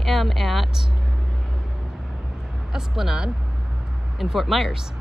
am at Esplanade in Fort Myers.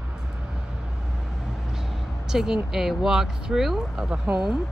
Taking a walk through of a home.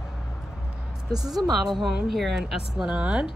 This is a model home here in Esplanade.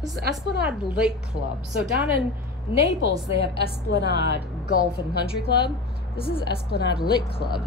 This is Esplanade Lake Club. So down in Naples, they have Esplanade Golf and Country Club. This is Esplanade Lake Club.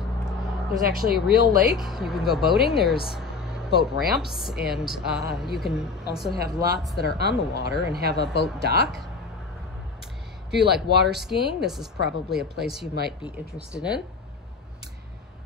There's actually a real lake. You can go boating. There's boat ramps and uh, you can also have lots that are on the water and have a boat dock. If you like water skiing, this is probably a place you might be interested in.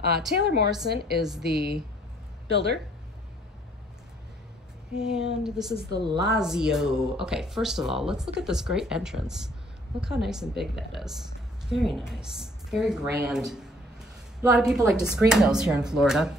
Uh, Taylor Morrison is the builder. And this is the Lazio. Okay, first of all, let's look at this great entrance. Look how nice and big that is. Very nice, very grand. A lot of people like to screen those here in Florida.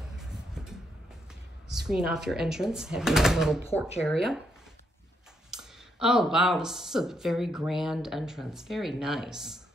Screen off your entrance, have your little porch area. Oh, wow, this is a very grand entrance. Very nice.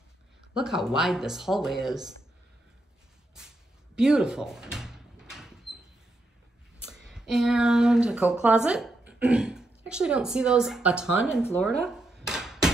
Look how wide this hallway is. Beautiful. And a coat closet. Actually don't see those a ton in Florida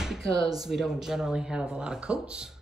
because we don't generally have a lot of coats.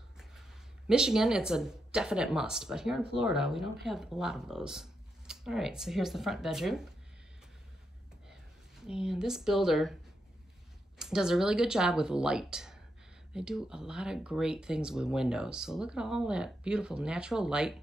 Michigan, it's a definite must, but here in Florida, we don't have a lot of those. All right, so here's the front bedroom. And this builder does a really good job with light. They do a lot of great things with windows. So look at all that beautiful natural light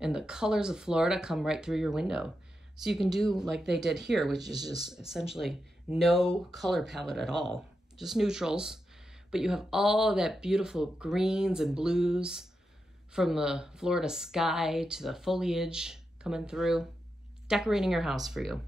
and the colors of Florida come right through your window. So you can do like they did here, which is just essentially no color palette at all, just neutrals. But you have all of that beautiful greens and blues from the Florida sky to the foliage coming through, decorating your house for you.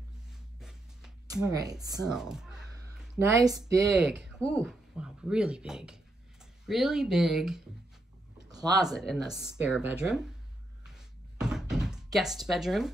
All right, so nice big, ooh, wow, really big, really big closet in the spare bedroom, guest bedroom.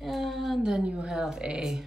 And then you have a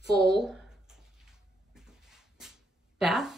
full bath.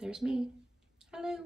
There's me. Hello.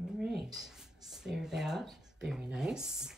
All right, spare that. very nice.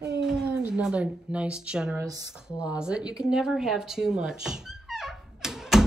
And another nice generous closet. You can never have too much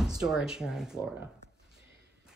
storage here in Florida.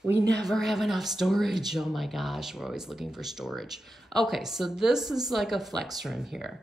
We never have enough storage. Oh my gosh, we're always looking for storage. Okay, so this is like a flex room here.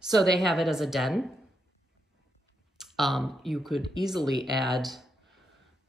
So they have it as a den. Um, you could easily add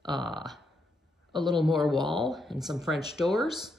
uh, a little more wall and some French doors,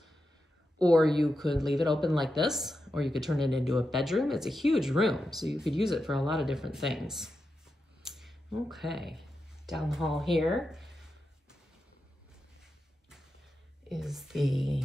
or you could leave it open like this, or you could turn it into a bedroom. It's a huge room, so you could use it for a lot of different things. Okay, down the hall here is the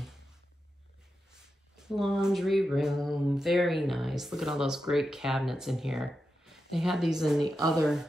laundry room. Very nice. Look at all those great cabinets in here. They had these in the other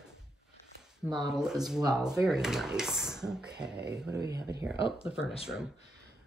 model as well. Very nice. Okay, what do we have in here? Oh, the furnace room.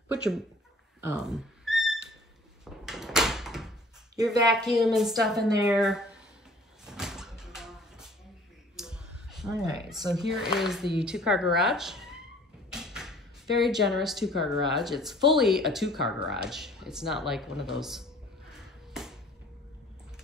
Put your um your vacuum and stuff in there. All right, so here is the two-car garage. Very generous two-car garage. It's fully a two-car garage. It's not like one of those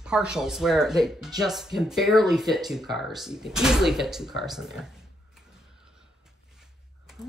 partials where they just can barely fit two cars. You can easily fit two cars in there.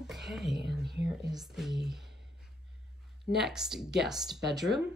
Okay, and here is the next guest bedroom.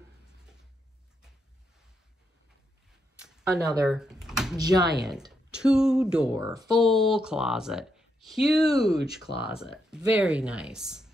Another giant two-door full closet. Huge closet. Very nice.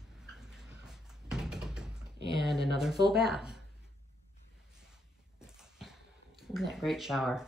And another full bath. Look at that great shower.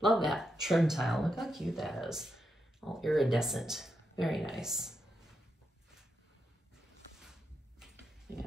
Love that trim tile. Look how cute that is. All iridescent. Very nice. Yeah.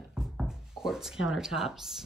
Quartz countertops.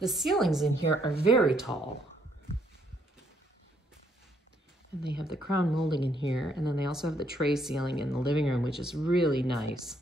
The ceilings in here are very tall. And they have the crown molding in here. And then they also have the tray ceiling in the living room, which is really nice.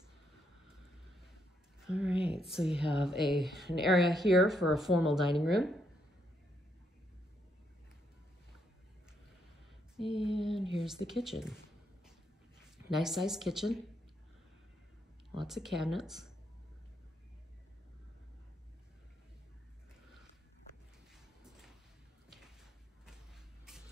All right, so you have a an area here for a formal dining room. And here's the kitchen. Nice size kitchen. Lots of cabinets.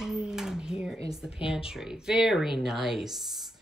And here is the pantry. Very nice.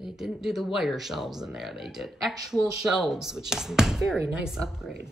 They didn't do the wire shelves in there. They did actual shelves, which is a very nice upgrade.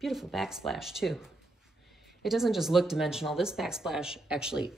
Beautiful backsplash too. It doesn't just look dimensional. This backsplash actually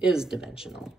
is dimensional.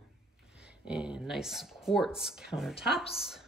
And nice quartz countertops.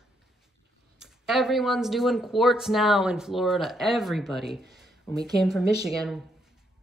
Everyone's doing quartz now in Florida. Everybody. When we came from Michigan,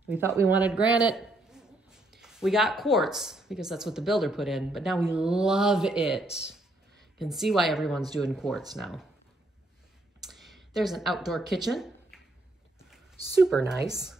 we thought we wanted granite. We got quartz because that's what the builder put in, but now we love it. Can see why everyone's doing quartz now. There's an outdoor kitchen. Super nice.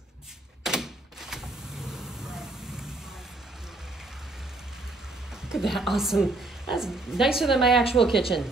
Look at that awesome. That's nicer than my actual kitchen.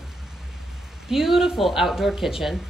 Beautiful outdoor kitchen.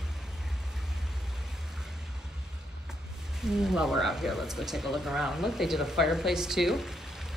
While we're out here, let's go take a look around. Look, they did a fireplace too.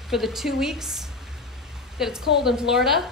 For the two weeks that it's cold in Florida,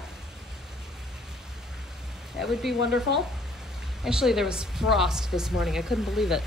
that would be wonderful. Actually, there was frost this morning. I couldn't believe it.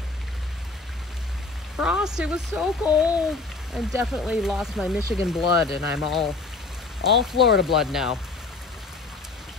Frost, it was so cold. I definitely lost my Michigan blood and I'm all all Florida blood now.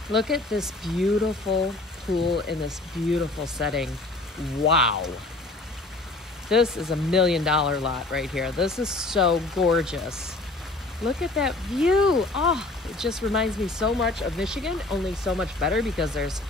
Look at this beautiful pool in this beautiful setting. Wow. This is a million dollar lot right here. This is so gorgeous. Look at that view. Oh, it just reminds me so much of Michigan, only so much better because there's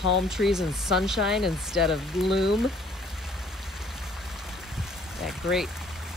palm trees and sunshine instead of gloom. That great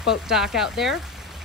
boat dock out there.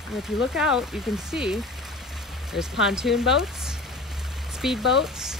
And if you look out, you can see there's pontoon boats, speed boats.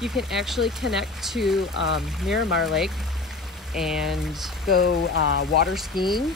You can actually connect to um, Miromar Lake and go uh, water skiing,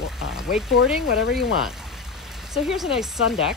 uh, wakeboarding, whatever you want. So here's a nice sun deck.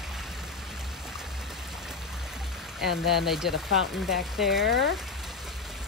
And then they did a fountain back there.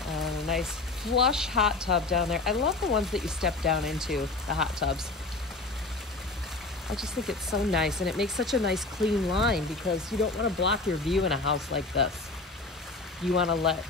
And a nice flush hot tub down there. I love the ones that you step down into, the hot tubs. I just think it's so nice and it makes such a nice clean line because you don't want to block your view in a house like this. You want to let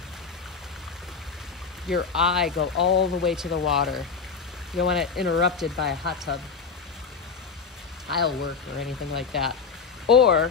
your eye go all the way to the water. You don't want it interrupted by a hot tub, tile work, or anything like that. Or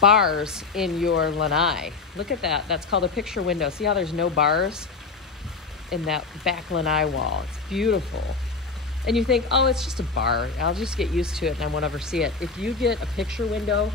bars in your lanai. Look at that. That's called a picture window. See how there's no bars in that back lanai wall? It's beautiful and you think, oh, it's just a bar. I'll just get used to it and I won't ever see it. If you get a picture window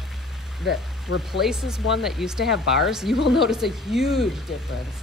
that replaces one that used to have bars, you will notice a huge difference.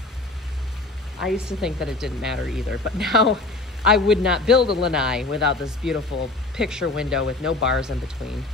I used to think that it didn't matter either, but now I would not build a lanai without this beautiful picture window with no bars in between.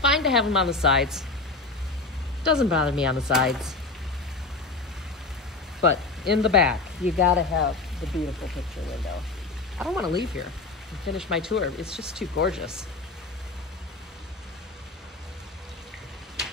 Fine to have them on the sides. Doesn't bother me on the sides. But in the back, you gotta have the beautiful picture window. I don't want to leave here and finish my tour. It's just too gorgeous.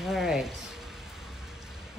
All right.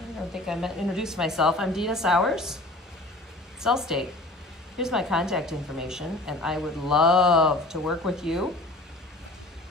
I don't think I introduced myself. I'm Dina Sowers, Sellstate. Here's my contact information, and I would love to work with you.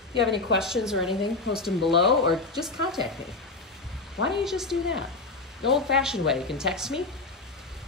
If you have any questions or anything, post them below or just contact me. Why don't you just do that? The old-fashioned way. You can text me,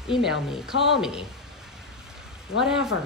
email me, call me, whatever.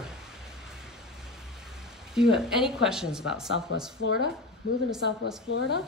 If you have any questions about Southwest Florida, moving to Southwest Florida,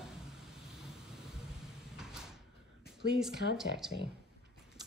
please contact me.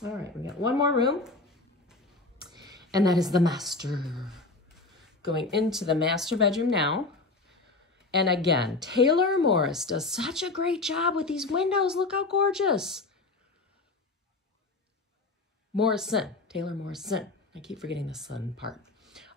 All right, we got one more room, and that is the master. Going into the master bedroom now. And again, Taylor Morris does such a great job with these windows. Look how gorgeous. Morrison, Taylor Morrison. I keep forgetting the sun part.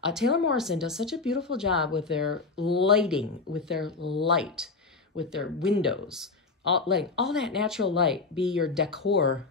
Uh, Taylor Morrison does such a beautiful job with their lighting, with their light, with their windows, all, letting all that natural light be your decor.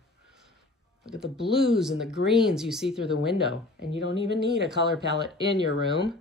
Look at the blues and the greens you see through the window, and you don't even need a color palette in your room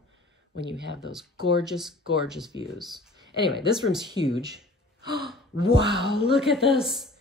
when you have those gorgeous, gorgeous views. Anyway, this room's huge. wow, look at this.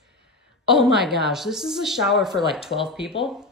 Oh my gosh, this is a shower for like 12 people.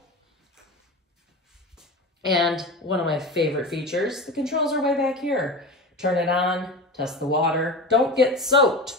And one of my favorite features, the controls are way back here. Turn it on, test the water. Don't get soaked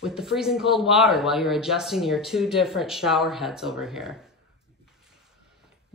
with the freezing cold water while you're adjusting your two different shower heads over here.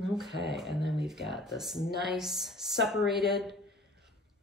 Okay, and then we've got this nice separated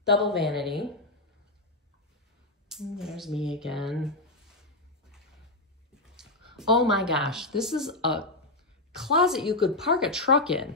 double vanity. There's me again. Oh my gosh, this is a closet you could park a truck in.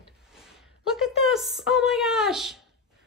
Look at this. Oh my gosh.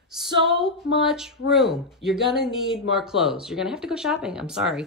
So much room. You're going to need more clothes. You're going to have to go shopping. I'm sorry.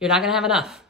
You're not going to have enough.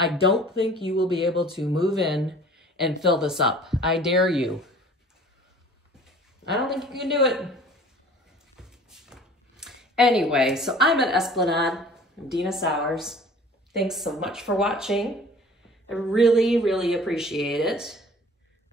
I don't think you will be able to move in and fill this up. I dare you. I don't think you can do it. Anyway, so I'm at Esplanade. I'm Dina Sowers. Thanks so much for watching. I really, really appreciate it.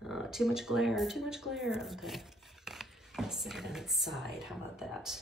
Uh, too much glare, too much glare. Okay. Let's set it on its side. How about that?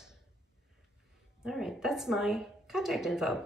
All right, that's my contact info.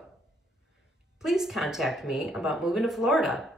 Please contact me about moving to Florida.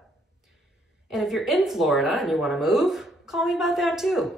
And if you're in Florida and you want to move, call me about that too.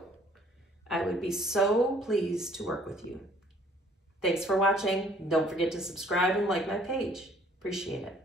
I would be so pleased to work with you. Thanks for watching. Don't forget to subscribe and like my page. Appreciate it.